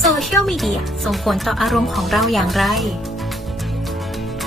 โซเชียลมีเดียส่งผลต่ออารมณ์ของเราอย่างไร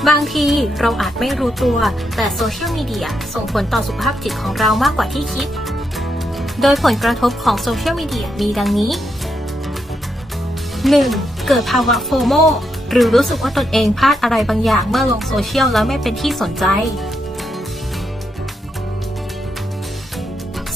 บางทีเราอาจไม่รู้ตัว แต่โซเชียลมีเดียส่งผลต่อสุขภาพจิตของเรามากกว่าที่คิด โดยผลกระทบของโซเชียลมีเดียมีดังนี้ 1. เกิดภาวะโฟโมหรือรู้สึกว่าตนเองพลาดอะไรบางอย่างเมื่อลงโซเชียลแล้วไม่เป็นที่สนใจ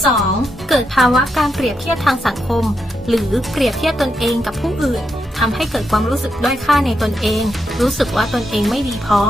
2. เกิดภาวะการเปรียบเทียบทางสังคม หรือเปรียบเทียบตนเองกับผู้อื่นทำให้เกิดความรู้สึกด้อยค่าในตนเอง รู้สึกว่าตนเองไม่ดีพอ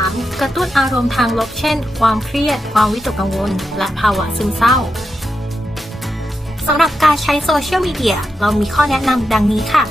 3. กระตุ้นอารมณ์ทางลบเช่น ความเครียด ความวิตกกังวล และภาวะซึมเศร้าสำหรับการใช้โซเชียลมีเดียเรามีข้อแนะนำดังนี้ค่ะ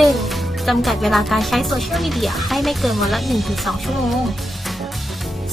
1. จำกัดเวลาการใช้โซเชียลมีเดียให้ไม่เกินวันละ 1-2 ชั่วโมง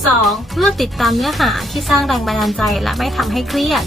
2. เลือกติดตามเนื้อหาที่สร้างแรงบันดาลใจและไม่ทำให้เครียด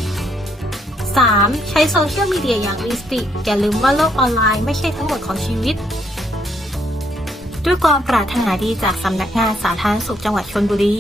3. ใช้โซเชียลมีเดียอย่างมีสติอย่าลืมว่าโลกออนไลน์ไม่ใช่ทั้งหมดของชีวิต ด้วยความปรารถนาดีจากสำนักงานสาธารณสุขจังหวัดชลบุรี